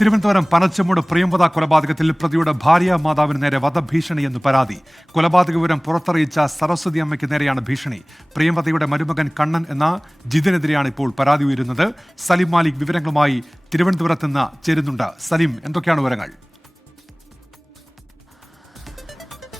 തിരുവനന്തപുരം പനച്ചമൂട് പ്രിയംപത കൊലപാതകത്തിൽ പ്രതിയുടെ ഭാര്യ മാതാവിന് നേരെ വധഭീഷണി എന്ന് പരാതി. കൊലപാതക വിവരം പുറത്തറിയിച്ച സരസ്വതി അമ്മയ്ക്ക് നേരെയാണ് ഭീഷണി. പ്രിയംപതയുടെ മരുമകൻ കണ്ണൻ എന്ന ജിതിനെതിരെയാണ് ഇപ്പോൾ പരാതി ഉയരുന്നത്. സലിം മാലിക് വിവരങ്ങളുമായി തിരുവനന്തപുരത്ത് നിന്ന് ചേരുന്നുണ്ട്. സലിം എന്തൊക്കെയാണ് വിവരങ്ങൾ?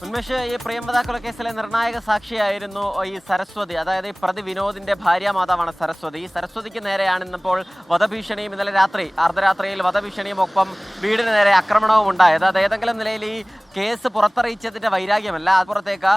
ഉന്മേഷ് ഈ പ്രിയംവദ കൊലക്കേസിലെ നിർണായക സാക്ഷിയായിരുന്നു ഈ സരസ്വതി. അതായത് ഈ പ്രതി വിനോദിന്റെ ഭാര്യ മാതാവാണ് സരസ്വതി. ഈ സരസ്വതിക്ക് നേരെയാണ് ഇന്നിപ്പോൾ വധഭീഷണിയും ഇന്നലെ രാത്രി അർദ്ധരാത്രിയിൽ വധഭീഷണിയും ഒപ്പം വീടിന് നേരെ ആക്രമണവും ഉണ്ടായത്. അത് ഏതെങ്കിലും നിലയിൽ ഈ കേസ് പുറത്തറിയിച്ചതിന്റെ വൈരാഗ്യമല്ല. അപ്പുറത്തേക്ക്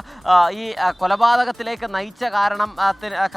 ഈ കൊലപാതകത്തിലേക്ക് നയിച്ച കാരണം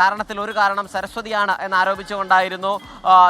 കാരണത്തിൽ ഒരു കാരണം സരസ്വതിയാണ് എന്ന് ആരോപിച്ചുകൊണ്ടായിരുന്നു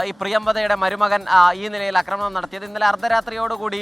ഈ പ്രിയംവതയുടെ മരുമകൻ ഈ നിലയിൽ ആക്രമണം നടത്തിയത്. ഇന്നലെ അർദ്ധരാത്രിയോടുകൂടി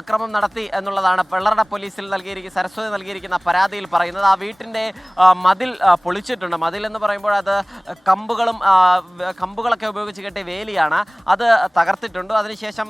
അക്രമം നടത്തി എന്നുള്ളതാണ് വെള്ളറട പോലീസിൽ നൽകിയിരിക്കുന്ന സരസ്വതി നൽകിയിരിക്കുന്ന പരാതിയിൽ പറയുന്നത്. ആ വീട്ടിന്റെ മതിൽ പൊളിച്ചിട്ടുണ്ട്. മതിൽ എന്ന് പറയുമ്പോൾ അത് കമ്പുകളും കമ്പുകളൊക്കെ ഉപയോഗിച്ച് കെട്ടിയ വേലിയാണ്. അത് തകർത്തിട്ടുണ്ട്. അതിനുശേഷം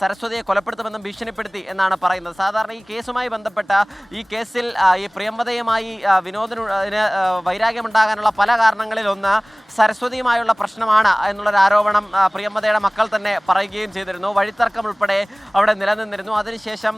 സരസ്വതിയെ കൊലപ്പെടുത്തുമെന്നും ഭീഷണിപ്പെടുത്തി എന്നാണ് പറയുന്നത്. സാധാരണ ഈ കേസുമായി ബന്ധപ്പെട്ട ഈ കേസിൽ ഈ പ്രിയമ്പതയുമായി വിനോദിന് വൈരാഗ്യമുണ്ടാകാനുള്ള പല കാരണങ്ങളിൽ ഒന്ന് സരസ്വതിയുമായുള്ള പ്രശ്നമാണ് എന്നുള്ളൊരു ആരോപണം പ്രിയമ്പതയുടെ മക്കൾ തന്നെ പറയുകയും ചെയ്തിരുന്നു. വഴിത്തർക്കം ഉൾപ്പെടെ അവിടെ നിലനിന്നിരുന്നു. അതിനുശേഷം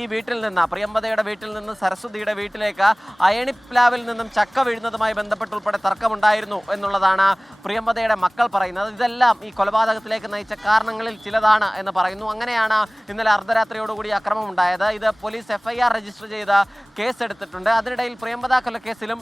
ഈ വീട്ടിൽ നിന്ന് പ്രിയമ്പതയുടെ വീട്ടിൽ നിന്ന് സരസ്വതിയുടെ വീട്ടിലേക്ക് അയണിപ്ലാവിൽ നിന്നും ചക്ക വീഴുന്നതുമായി ബന്ധപ്പെട്ട് ഉൾപ്പെടെ തർക്കമുണ്ടായിരുന്നു എന്നുള്ളതാണ് പ്രിയമ്പതയുടെ മക്കൾ പറയുന്നത്. ഇതെല്ലാം ഈ കൊലപാതകത്തിലേക്ക് നയിച്ച കാരണങ്ങളിൽ ചിലതാണ് എന്ന് പറയുന്നു. അങ്ങനെയാണ് ഇന്നലെ അർദ്ധരാത്രിയോടുകൂടി അക്രമം ഉണ്ടായത് ഇത് പോലീസ് എഫ്ഐആർ രജിസ്റ്റർ ചെയ്ത കേസ് എടുത്തിട്ടുണ്ട് അതിനിടയിൽ പ്രിയംവദ കൊലക്കേസിലും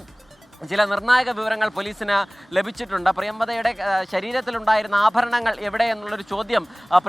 ചില നിർണായക വിവരങ്ങൾ പോലീസിന് ലഭിച്ചിട്ടുണ്ട്. പ്രിയംവദയുടെ ആ, ശരീരത്തിലുണ്ടായിരുന്ന ആഭരണങ്ങൾ എവിടെ എന്നുള്ളൊരു ചോദ്യം ആ,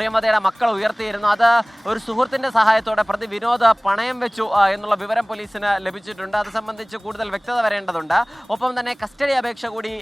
മക്കൾ ഉയർത്തിയിരുന്നു. അത് ഒരു സുഹൃത്തിന്റെ സഹായത്തോടെ പ്രതി വിനോദ് പണയം വെച്ചു എന്നുള്ള വിവരം പോലീസിന് ലഭിച്ചിട്ടുണ്ട്. അത് സംബന്ധിച്ച് കൂടുതൽ വ്യക്തത വരേണ്ടതുണ്ട്. ഒപ്പം തന്നെ കസ്റ്റഡി അപേക്ഷ കൂടി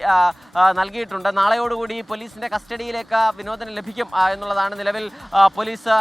നൽകിയിട്ടുണ്ട്. നാളെയോടുകൂടി പോലീസിന്റെ കസ്റ്റഡിയിലേക്ക് വിനോദിന് ലഭിക്കും എന്നുള്ളതാണ് നിലവിൽ പോലീസ്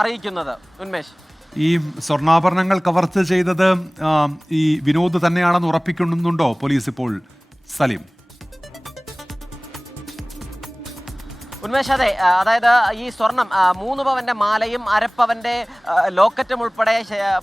അറിയിക്കുന്നത്. ഉന്മേഷ്. ഈ സ്വർണാഭരണങ്ങൾ കവർച്ച ചെയ്തത് ഈ വിനോദ് തന്നെയാണെന്ന് ഉറപ്പിക്കുന്നുണ്ടോ പോലീസ് ഇപ്പോൾ സലിം? ഉന്മേഷ് അതെ അതായത് ഈ സ്വർണം മൂന്ന് പവന്റെ മാലയും അരപ്പവന്റെ ലോക്കറ്റും ഉൾപ്പെടെ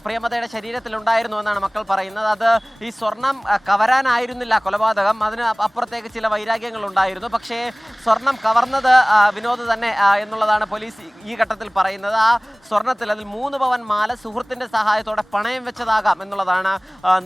പ്രിയമതയുടെ ശരീരത്തിൽ ഉണ്ടായിരുന്നു എന്നാണ് മക്കൾ പറയുന്നത്. അത് ഈ സ്വർണം കവരാനായിരുന്നില്ല കൊലപാതകം. അതിന് അപ്പുറത്തേക്ക് ചില വൈരാഗ്യങ്ങൾ ഉണ്ടായിരുന്നു പക്ഷേ സ്വർണം കവർന്നത് വിനോദ് തന്നെ എന്നുള്ളതാണ് പോലീസ് ഈ ഘട്ടത്തിൽ പറയുന്നത്. ആ സ്വർണത്തിൽ അതിൽ മൂന്ന് പവൻ മാല സുഹൃത്തിന്റെ സഹായത്തോടെ പണയം വെച്ചതാകാം എന്നുള്ളതാണ്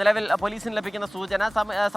നിലവിൽ പോലീസിന് ലഭിക്കുന്ന സൂചന.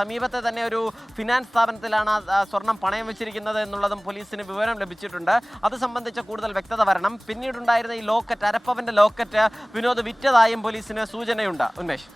സമീപത്തെ തന്നെ ഒരു ഫിനാൻസ് സ്ഥാപനത്തിലാണ് സ്വർണം പണയം വെച്ചിരിക്കുന്നത് എന്നുള്ളതും പോലീസിന് വിവരം ലഭിച്ചിട്ടുണ്ട്. അത് സംബന്ധിച്ച കൂടുതൽ വ്യക്തത വരണം. പിന്നീടുണ്ടായിരുന്ന ഈ ലോക്കറ്റ് അരപ്പവന്റെ ലോക്കറ്റ് വിനോദ് വിറ്റതായും പോലീസിന് സൂചനയുണ്ട്. ഉന്മേഷ്.